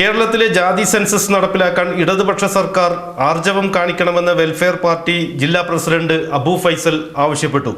കേരളത്തിലെ ജാതി സെൻസസ് നടപ്പിലാക്കാൻ ഇടതുപക്ഷ സർക്കാർ ആർജവം കാണിക്കണമെന്ന് വെൽഫെയർ പാർട്ടി ജില്ലാ പ്രസിഡന്റ് അബു ഫൈസൽ ആവശ്യപ്പെട്ടു.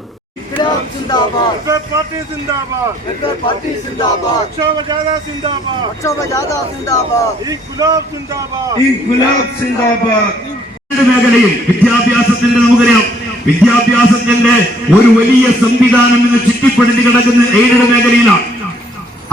വിദ്യാഭ്യാസത്തിന്റെ ഒരു വലിയ സംവിധാനം ഇന്ന് ചുറ്റിപ്പടിഞ്ഞ് കിടക്കുന്ന എയ്ഡഡ് മേഖലയിലാണ്.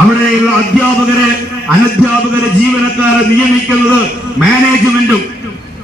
അവിടെയുള്ള അധ്യാപകരെ അനധ്യാപകരെ ജീവനക്കാരെ നിയമിക്കുന്നത് മാനേജ്മെന്റും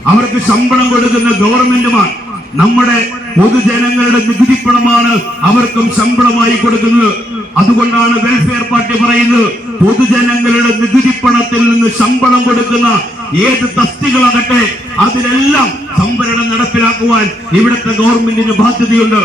അവർക്ക് ശമ്പളം കൊടുക്കുന്ന ഗവൺമെന്റുമാണ്. നമ്മുടെ പൊതുജനങ്ങളുടെ നികുതി പണമാണ് അവർക്കും ശമ്പളമായി കൊടുക്കുന്നത്. അതുകൊണ്ടാണ് വെൽഫെയർ പാർട്ടി പറയുന്നത് പൊതുജനങ്ങളുടെ നികുതി പണത്തിൽ നിന്ന് ശമ്പളം കൊടുക്കുന്ന ഏത് തസ്തികളാകട്ടെ അതിലെല്ലാം സംവരണം നടപ്പിലാക്കുവാൻ ഇവിടുത്തെ ഗവൺമെന്റിന് ബാധ്യതയുണ്ട്.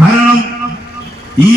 കാരണം ഈ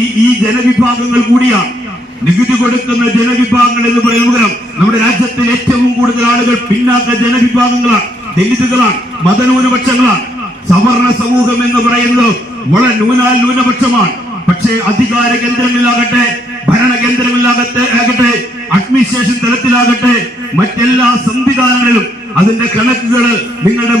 ഈ- ജനവിഭാഗങ്ങൾ കൂടിയാണ് നികുതി കൊടുക്കുന്ന ജനവിഭാഗങ്ങൾ എന്ന് പറയുന്നത് നമ്മുടെ രാജ്യത്തിൽ ഏറ്റവും കൂടുതൽ ആളുകൾ പിന്നാക്ക ജനവിഭാഗങ്ങളാണ്. ദലിതുകളാണ് മതന്യൂനപക്ഷങ്ങളാണ്. സവർണ സമൂഹം എന്ന് പറയുന്നത് വളരെ ന്യൂനാൽ ന്യൂനപക്ഷമാണ്. പക്ഷേ അധികാര കേന്ദ്രങ്ങളിലാകട്ടെ ഭരണ കേന്ദ്രങ്ങളിലാകട്ടെ ആകട്ടെ അഡ്മിനിസ്ട്രേഷൻ തലത്തിലാകട്ടെ മറ്റെല്ലാ സംവിധാനങ്ങളിലും അതിന്റെ കണക്കുകൾ നിങ്ങളുടെ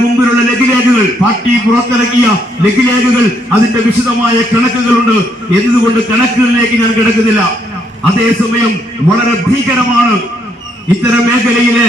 മുമ്പിലുള്ള ലഘുലേഖകൾ പാർട്ടി പുറത്തിറക്കിയ ലഘുലേഖകൾ അതിന്റെ വിശദമായ കണക്കുകളുണ്ട്. എന്നതുകൊണ്ട് കണക്കുകളിലേക്ക് ഞാൻ കിടക്കുന്നില്ല? അതേസമയം വളരെ ഭീകരമാണ് ഇത്തരം മേഖലയിലെ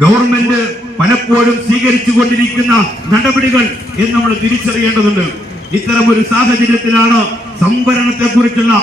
ഗവൺമെന്റ് പലപ്പോഴും സ്വീകരിച്ചു കൊണ്ടിരിക്കുന്ന നടപടികൾ എന്ന് നമ്മൾ തിരിച്ചറിയേണ്ടതുണ്ട്. ഇത്തരം ഒരു സാഹചര്യത്തിലാണ് സംവരണത്തെ കുറിച്ചുള്ള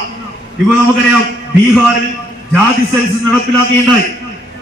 ഇപ്പൊ നമുക്കറിയാം ബീഹാറിൽ ജാതി സെൻസസ് നടപ്പിലാക്കിയുണ്ടായി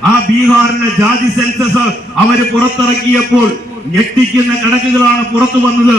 ആ ബീഹാറിലെ ജാതി സെൻസസ് അവർ പുറത്തിറക്കിയപ്പോൾ ഞെട്ടിക്കുന്ന കണക്കുകളാണ് പുറത്തു വന്നത്.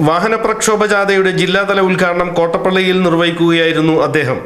വാഹന പ്രക്ഷോഭ ജാഥയുടെ ജില്ലാതല ഉദ്ഘാടനം കോട്ടപ്പള്ളിയിൽ നിർവഹിക്കുകയായിരുന്നു അദ്ദേഹം.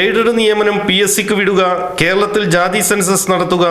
എയ്ഡഡ് നിയമനം പി എസ് സിക്ക് വിടുക കേരളത്തിൽ ജാതി സെൻസസ് നടത്തുക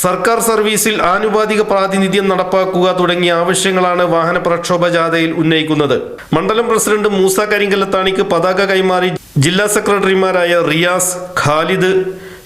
സർക്കാർ സർവീസിൽ ആനുപാതിക പ്രാതിനിധ്യം നടപ്പാക്കുക തുടങ്ങിയ ആവശ്യങ്ങളാണ് വാഹന പ്രക്ഷോഭ ജാഥയിൽ ഉന്നയിക്കുന്നത്. മണ്ഡലം പ്രസിഡന്റ് മൂസ കരിങ്കല്ലത്താണിക്ക് പതാക കൈമാറി ജില്ലാ സെക്രട്ടറിമാരായ റിയാസ് ഖാലിദ്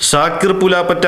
ഷാക്കിർ പുലാപ്പറ്റ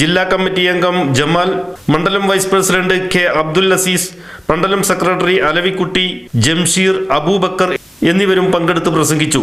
ജില്ലാ കമ്മിറ്റി അംഗം ജമാൽ മണ്ഡലം vice president K Abdul Azeez മണ്ഡലം സെക്രട്ടറി അലവിക്കുട്ടി ജംഷീർ അബൂബക്കർ എന്നിവരും പങ്കെടുത്ത് പ്രസംഗിച്ചു.